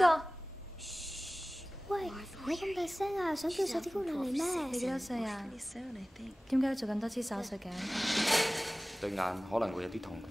個？喂，唔好咁大聲啊！想叫手指姑娘嚟咩？你幾多歲啊？點解要做咁多次手術嘅？對眼可能會有啲痛，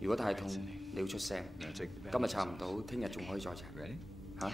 如果太痛，你要出聲。今日查唔到，聽日仲可以再擦。嚇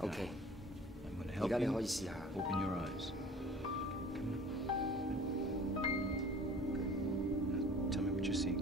？OK，而家你可以試下。Open your eyes. Tell me what you see.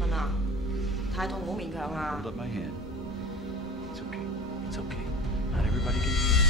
文啊，太痛唔好勉強啊 Hold！up my hand. It's okay. It's okay. Not everybody can see.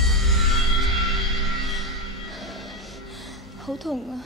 好痛啊！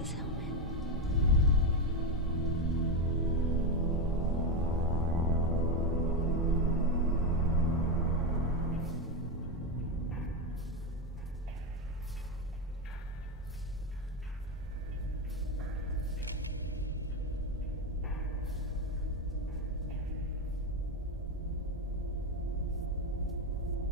到時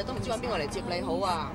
啊，都唔知揾邊個嚟接你好啊！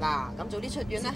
嗱，咁早啲出院咧，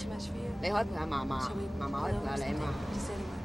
你可以陪下嫲嫲，嫲嫲可以陪下你啊嘛。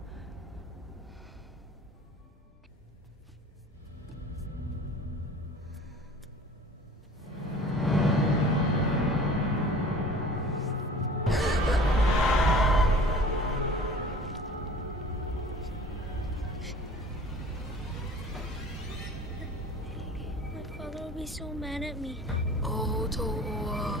be so mad at me. Oh, Toa.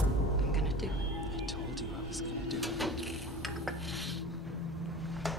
I'm gonna do it. I told you I was gonna do it.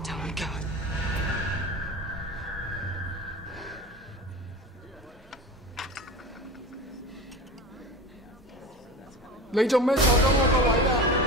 Don't. 你做咩坐咗我个位啊？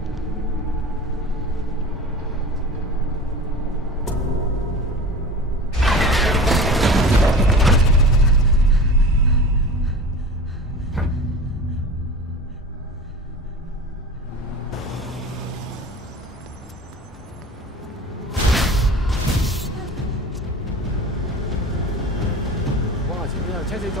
车死咗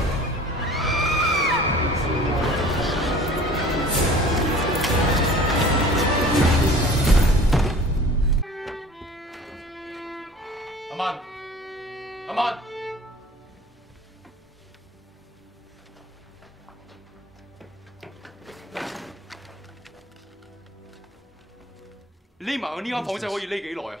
匿埋喺呢間房仔可以匿幾耐啊？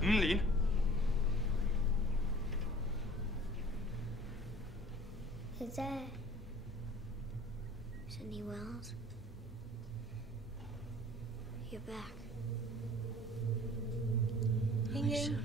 五年。姐姐，Sydney Wells, you're back. 英英，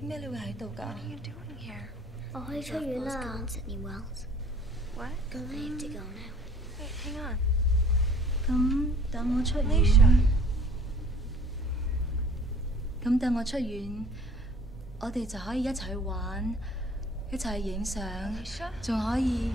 點解你會喺度㗎？我可以出院 phone's 啦 gone,。Sydney Wells. What？I have to go now. hang on。咁等我出院。咁等我出院，我哋就可以一齊去玩，一齊去影相，仲可以。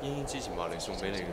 英英之前话嚟送俾你嘅。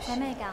系咩嚟噶？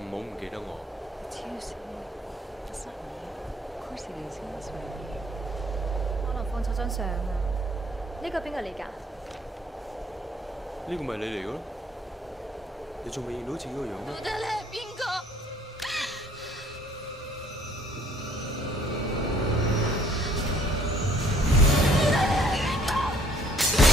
唔好唔记得我。超，我失，可能放错张相啦。呢个边个嚟噶？呢个咪你嚟噶咯？你仲未認到自己个样咩？